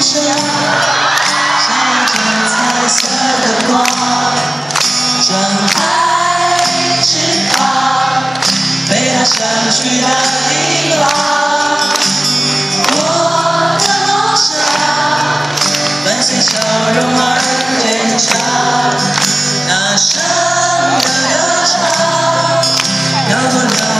车闪着彩色的光张开翅膀飞到想去的地方我的梦想伴随笑容而坚强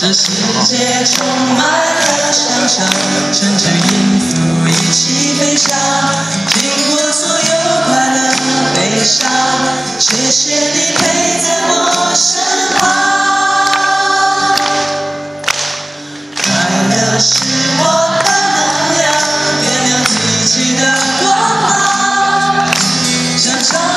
这世界充满了想象甚至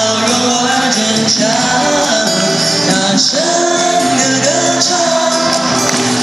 笑容而坚强大声的歌唱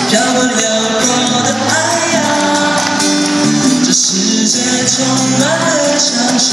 飘过辽阔的海洋这世界充满了想象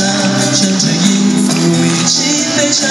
乘着音符一起飞翔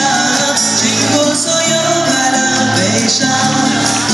经过所有快乐悲伤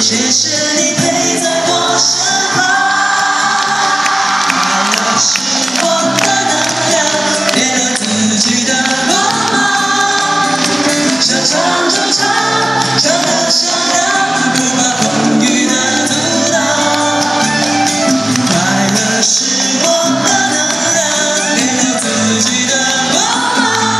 谢谢你